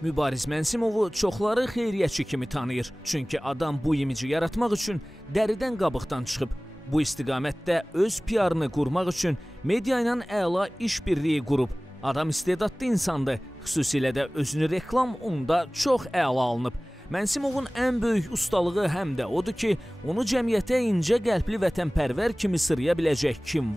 Mübariz Mənsimovu çoxları xeyriyyəçi kimi tanıyır. Çünki adam bu imici yaratmaq üçün dəridən qabıqdan çıxıb. Bu istiqamətdə öz PR-ını qurmaq üçün media ilə əla işbirliyi qurub. Adam istedadlı insandır. Xüsusilə də özünü reklam onda çox əla alınıb. Mənsimovun ən böyük ustalığı həm də odur ki, onu cəmiyyətə incə qəlbli vətənpərvər kimi sıraya biləcək kim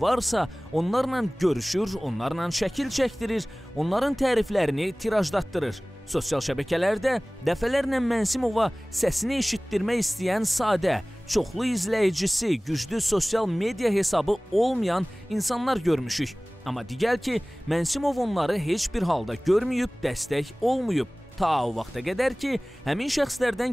varsa, onlarla görüşür, onlarla şəkil çəkdirir, onların təriflərini tirajdatdırır. Sosial şəbəkələrdə dəfələrlə Mənsimova səsini eşitdirmək istəyən sadə, çoxlu izləyicisi, güclü sosial media hesabı olmayan insanlar görmüşük. Amma digər ki, Mənsimov onları heç bir halda görməyib, dəstək olmayıb ta o vaxta qədər ki, həmin şəxslərdən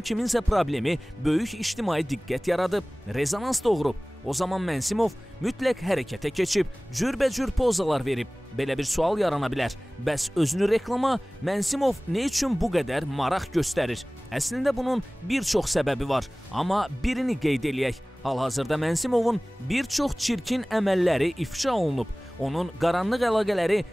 kiminsə problemi böyük ictimai diqqət yaradıb, rezonans doğurub. O zaman Mənsimov mütləq hərəkətə keçib, cürbəcür pozalar verib. Belə bir sual yarana bilər. Bəs özünü reklama Mənsimov nə üçün bu qədər maraq göstərir? Əslində bunun bir çox səbəbi var, amma birini qeyd eləyək. Hal-hazırda Mənsimovun bir çox çirkin əməlləri ifşa olunub. Onun qaranlıq əlaqələri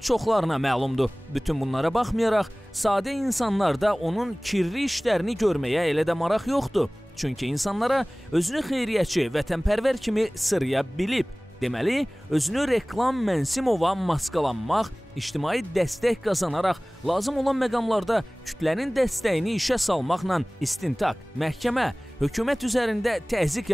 çoxlarına məlumdur. Bütün bunlara baxmayaraq, sadə insanlarda onun kirli işlərini görməyə elə də maraq yoxdur. Çünki insanlara özünü xeyriyyəçi, vətənpərvər kimi sıraya bilib. Deməli, özünü reklam Mənsimova maskalanmaq, ictimai dəstək qazanaraq lazım olan məqamlarda kütlənin dəstəyini işə salmaqla istintaq, məhkəmə, hökumət üzərində təzyiq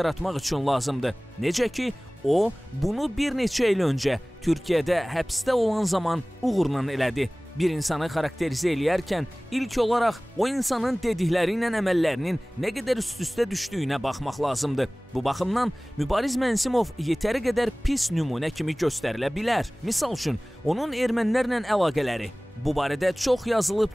yaratmaq üçün lazımdır. Necə ki, o bunu bir neçə il öncə Türkiyədə həbsdə olan zaman uğurla elədi. Bir insanı xarakterizə eləyərkən ilk olaraq o insanın dedikləri ilə əməllərinin nə qədər üst-üstə düşdüyünə baxmaq lazımdır. Bu baxımdan Mübariz Mənsimov yetəri qədər pis nümunə kimi göstərilə bilər. Misal üçün, onun ermənilərlə əlaqələri. Bu barədə çox yazılıb,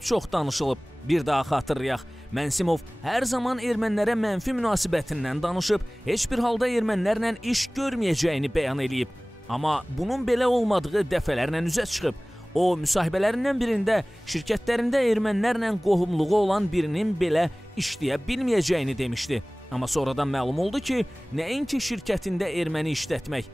çox danışılıb. Bir daha xatırlayaq. Mənsimov hər zaman ermənilərə mənfi münasibətindən danışıb, heç bir halda ermənilərlə iş görməyəcəyini bəyan eləyib. Amma bunun belə olmadığı dəfələrlə üzə çıxıb. O, müsahibələrindən birində şirkətlərində ermənilərlə qohumluğu olan birinin belə işləyə bilməyəcəyini demişdi. Amma sonradan məlum oldu ki, nəinki şirkətində erməni işlətmək,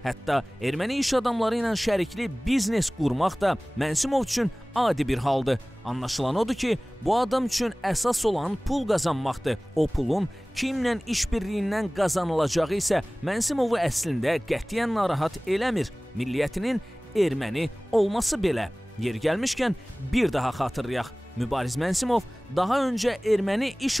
hətta erməni iş adamları ilə şərikli biznes qurmaq da Mənsimov üçün adi bir haldır. Anlaşılan odur ki, bu adam üçün əsas olan pul qazanmaqdır. O pulun kimlə işbirliyindən qazanılacağı isə Mənsimovu əslində qətiyyən narahat eləmir. Milliyyətinin erməni olması belə. Yeri gəlmişkən bir daha xatırlayaq. Mübariz Mənsimov daha öncə erməni iş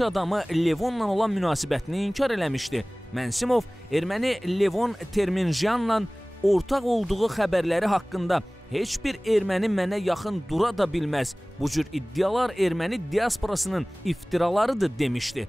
adamı Levonla olan münasibətini inkar eləmişdi. Mənsimov erməni Levon Terminjanla ortaq olduğu xəbərləri haqqında heç bir erməni mənə yaxın dura da bilməz. Bu cür iddialar erməni diasporasının iftiralarıdır demişdi.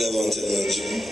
Levon Terminjan,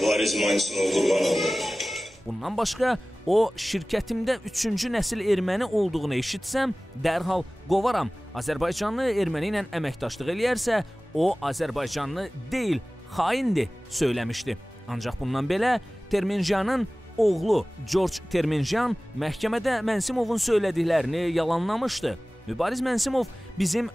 Mübariz Mənsimov qurban oldu. Bundan başqa o şirkətimdə 3-cü nəsil erməni olduğunu eşitsəm, dərhal qovaram. Azərbaycanlı erməni ilə əməkdaşlıq eləyərsə, o Azərbaycanlı deyil, xaindir söyləmişdi. Ancaq bundan belə Terminjanın oğlu George Terminjan məhkəmədə Mənsimovun söylədiklərini yalanlamışdı. Mübariz Mənsimov bizim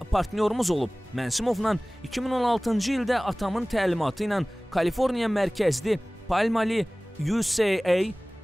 partnyorumuz olub. Mənsimovla 2016-cı ildə atamın təlimatı ilə Kaliforniya mərkəzli Palmali UCA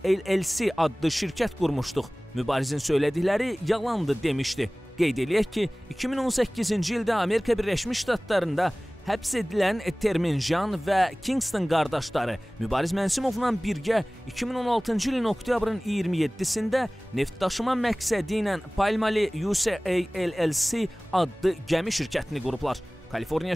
LLC adlı şirkət qurmuşduq. Mübarizin söylədikləri yalandır demişdi. Qeyd eləyək ki, 2018-ci ildə Amerika Birləşmiş Ştatlarında həbs edilən Terminjan və Kingston qardaşları Mübariz Mənsimovla birgə 2016-cı ilin oktyabrın 27-sində neft daşıma məqsədi ilə Palmali UCA LLC adlı gəmi şirkətini qurublar. Kaliforniya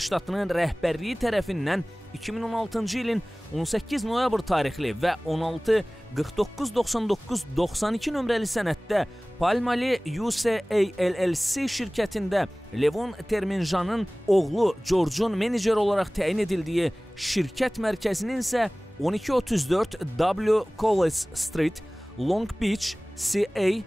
ştatının rəhbərliyi tərəfindən 2016-cı ilin 18 noyabr tarixli və 16 4999 92 nömrəli sənəddə Palmali UCA LLC şirkətində Levon Terminjanın oğlu George'un menecer olaraq təyin edildiyi şirkət mərkəzinin isə 1234 W College Street, Long Beach, CA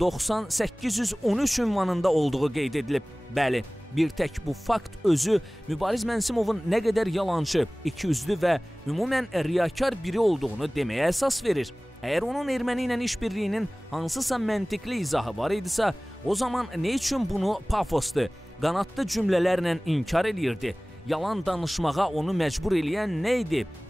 9813 ünvanında olduğu qeyd edilib. Bəli, Bir tək bu fakt özü Mübariz Mənsimovun nə qədər yalançı, ikiyüzlü və ümumən riyakar biri olduğunu deməyə əsas verir. Əgər onun erməni ilə işbirliyinin hansısa məntiqli izahı var idisə, o zaman nə üçün bunu pafoslu, qanadlı cümlələrlə inkar eləyirdi? Yalan danışmağa onu məcbur eləyən nə idi?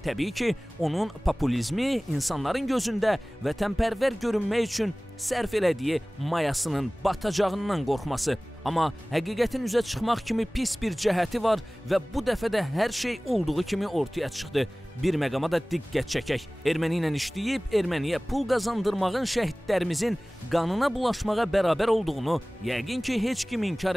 Təbii ki, onun populizmi insanların gözündə vətənpərvər görünmək üçün sərf elədiyi mayasının batacağından qorxması. Amma həqiqətin üzə çıxmaq kimi pis bir cəhəti var və bu dəfə də hər şey olduğu kimi ortaya çıxdı. Bir məqama da diqqət çəkək. Erməni ilə işləyib erməniyə pul qazandırmağın şəhidlərimizin qanına bulaşmağa bərabər olduğunu yəqin ki, heç kim inkar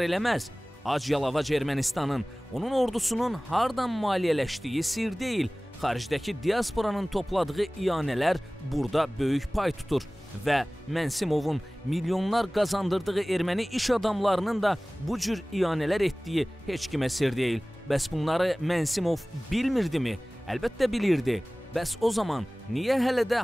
eləməz. Ac yalavac Ermənistanın, onun ordusunun hardan maliyyələşdiyi sir deyil. Xaricdəki diasporanın topladığı iyanələr burada böyük pay tutur və Mənsimovun milyonlar qazandırdığı erməni iş adamlarının da bu cür iyanələr etdiyi heç kimə sir deyil. Bəs bunları Mənsimov bilmirdimi? Əlbəttə bilirdi. Bəs o zaman niyə hələ də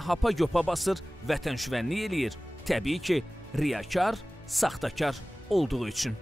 hapa-yopa basır, vətənşüvənlik eləyir? Təbii ki, riyakar, saxtakar olduğu üçün.